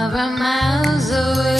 are miles away.